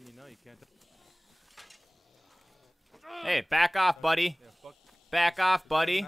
letting you know you can't. Hey, back off, buddy. Yeah, fuck. Back off, buddy.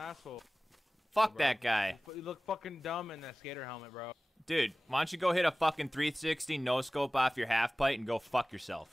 Fuck that guy. You look fucking dumb in that skater helmet, bro. Dude, why don't you go hit a fucking 360 no scope off your half pipe and go fuck yourself?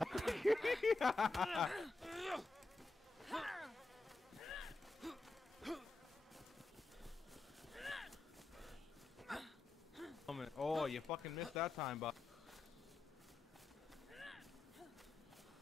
Oh, oh, you fucking missed that time, bud.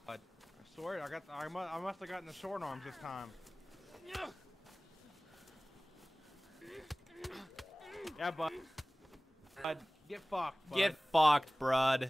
But I I got. I must. I must have gotten the short arms this time. Yeah, bud. Bud, get fucked. Bud. Get fucked, brud.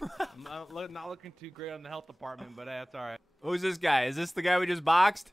I'm not, look- not looking too great on the health department, but hey, that's all right. Who's this guy? Is this the guy we just boxed?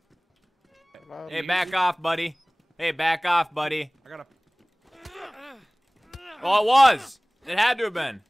Hey, back off, buddy. Hey, back off, buddy. I gotta. Oh, it was. It had to have been.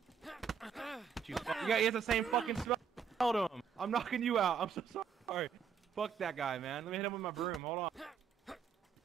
You, you got. You have the same fucking smell to him. I'm knocking you out. I'm so sorry. Fuck that guy, man. Let me hit him with my broom. Hold on.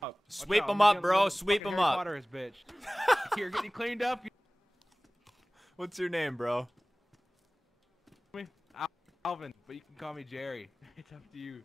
Oh, Sweep out. him up, bro. Sweep him Harry up. Potter his bitch. Here, getting cleaned up. What's your name, bro? Me, Alvin, but you can call me Jerry. It's up to you.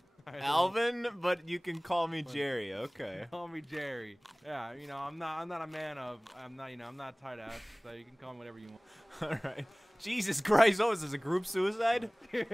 Alvin, but you can call me Jerry. Okay. Call me Jerry. Yeah, you know, I'm not. I'm not a man of. I'm not. You know, I'm not tight ass. So you can call me whatever you want. All right. Jesus Christ! Oh, is this a group suicide?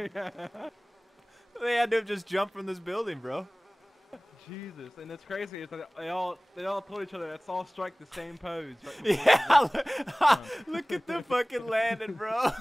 They had to have just jumped from this building, bro. Jesus, and it's crazy. Is that they all they all told each other let's all strike the same pose. Right Yeah. look- Look at the fucking landing, bro.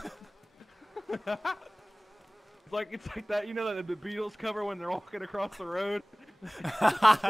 It's like it's like that. You know that the Beatles cover when they're walking across the road.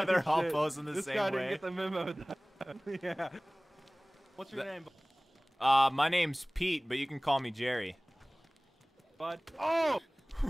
They're all Shit. posing the this same guy way. didn't get the memo. yeah. What's your That- name, Uh, my name's Pete, but you can call me Jerry. bud? Oh.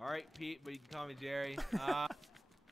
all right, Pete, but you can call me Jerry. Uh,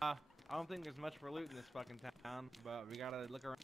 uh, I don't think there's much for loot in this fucking town, but we gotta look around.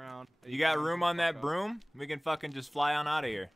around. You got room on that broom? We can fucking just fly on out of here.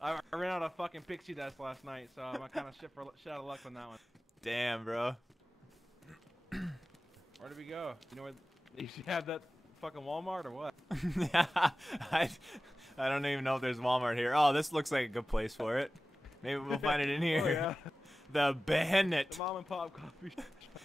I, I ran out of fucking pixie dust last night, so I'm kind of shit for shit out of luck on that one. Damn, bro. Where did we go? You know where? You should have that fucking Walmart or what? yeah, I, I don't even know if there's Walmart here. Oh, this looks like a good place for it. Maybe we'll find it in oh, here. Oh yeah, The Bennett. the mom and pop coffee.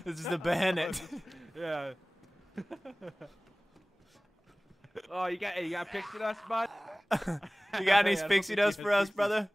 This is the Bennett. yeah. oh, you got you got pixie dust, bud? You got any I pixie dust for us, brother?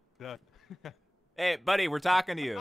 Hey, buddy, we're talking to you.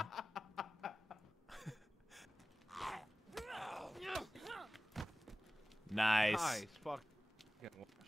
nice. Nice, fuck.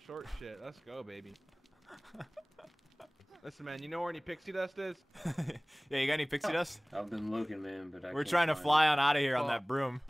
Short shit. Let's go, baby. Listen, man. You know where any pixie dust is? yeah, you got any pixie dust? I've been looking, man, but I We're can't trying to find fly on out of here on that broom.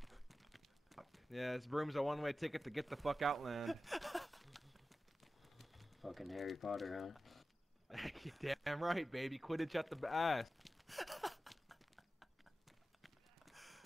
Yeah, this broom's a one-way ticket to get the fuck out land. it. Fucking Harry Potter, huh? You Damn right, baby. Quidditch at the b- ass.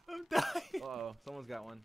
I'm dying. Uh oh, someone's got one.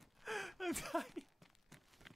I'm dying.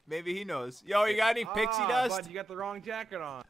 Maybe he knows. Yo, you got any pixie ah, dust? Bud, you got the wrong jacket on.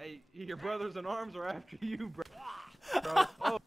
Hey, your brothers in arms are after you, bro. bro. Oh.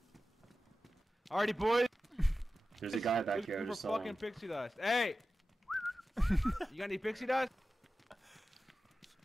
Alrighty, boys. There's a guy back Looking here. I for just saw fucking him. pixie dust. Hey, you got any pixie dust?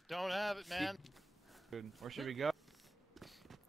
Don't have it, man. Good. Where should we go?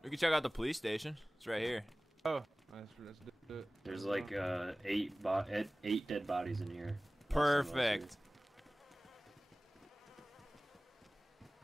we can check out the police station. It's right here. Oh, let's, let's do it. There's like uh, eight, bo- eight, eight dead bodies in here. Last time I was here. Perfect.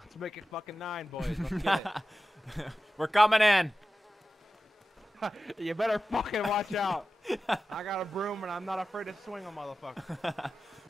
Let's make it fucking nine, boys. Let's get We're coming in. you better fucking watch out. I got a broom and I'm not afraid to swing a motherfucker.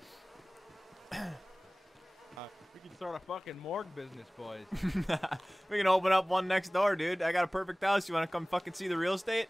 Uh, we can start a fucking morgue business, boys. we can open up one next door, dude. I got a perfect house. You want to come fucking see the real estate?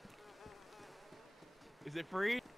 Is it free?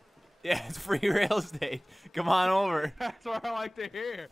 Yeah, it's free real estate. Come on over. That's what I like to hear.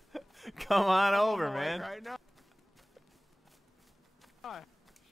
Come on over, I'm like man. Right now. Ah,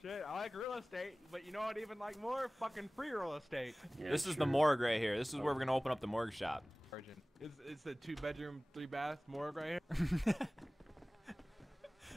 Shit, I like real estate, but you know what? Even like more fucking free real estate. Yeah, This is the morgue right here. This is where we're gonna open up the morgue shop. Origin. It's, it's a two bedroom, three bath morgue right here.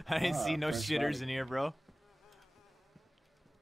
I didn't see Ah, no shitters body. in here, bro.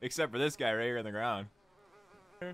Except for this guy right here on the ground. I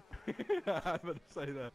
was about to say that.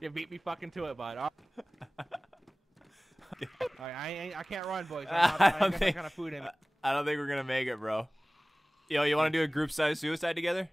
You beat me fucking to it, bud. All I, I ain't, I can't run, boys. I'm not, I don't got that think- kind of food. I don't think we're gonna make it, bro. Yo, you want to do a group size suicide together?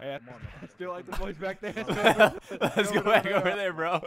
Yeah, still like the boys back there. Let's go back over there, bro.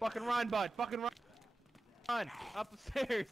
Fucking run, bud. Fucking run. Run up the stairs.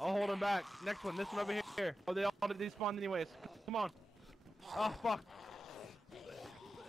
I'll hold him back. Next one. This one over here. Oh, they all despawned anyways. Come on. Oh fuck.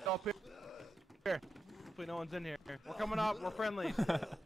Up here. Here. Hopefully no one's in here. We're coming up. We're friendly.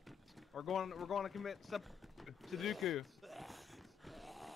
we're going. We're going to commit Sudoku.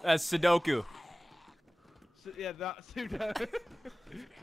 That's Sudoku. Yeah, that Sudoku.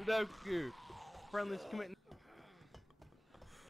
Sudoku. Friendly's committing.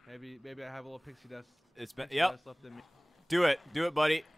Maybe, maybe I have a little pixie dust. It's been. pixie Yep. left in me. Do it. Do it, buddy.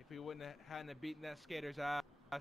If we wouldn't have hadn't have beaten that skater's ass, I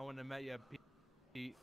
wouldn't have met you, Pete.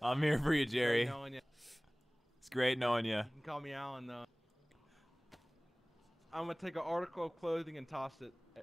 I'm here for you, Jerry. knowing you. It's great knowing you. You can call me Alan though. I'm gonna take an article of clothing and toss it, eh,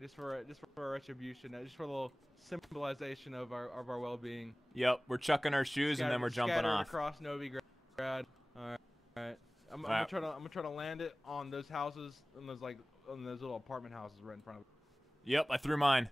just for a- just for retribution, uh, just for a little symbolization of our of our well-being. Yep, we're chucking our shoes and then we're jumping off. across Novi Grad. All right, all right. I'm, I'm Alright. gonna try to I'm gonna try to land it on those houses, on those like on those little apartment houses right in front of. Yep, I threw mine.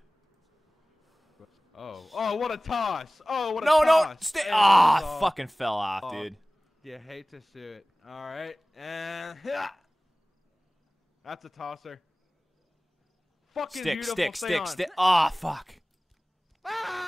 Oh, oh, what a toss! Oh, what a No, no, toss! stay. Ah, all- fucking fell off, Oh. dude. You hate to see it. All right, and yeah. That's a tosser. Fucking Stick, beautiful. stick, Stay stick, on. stick. Ah, fuck. Ah!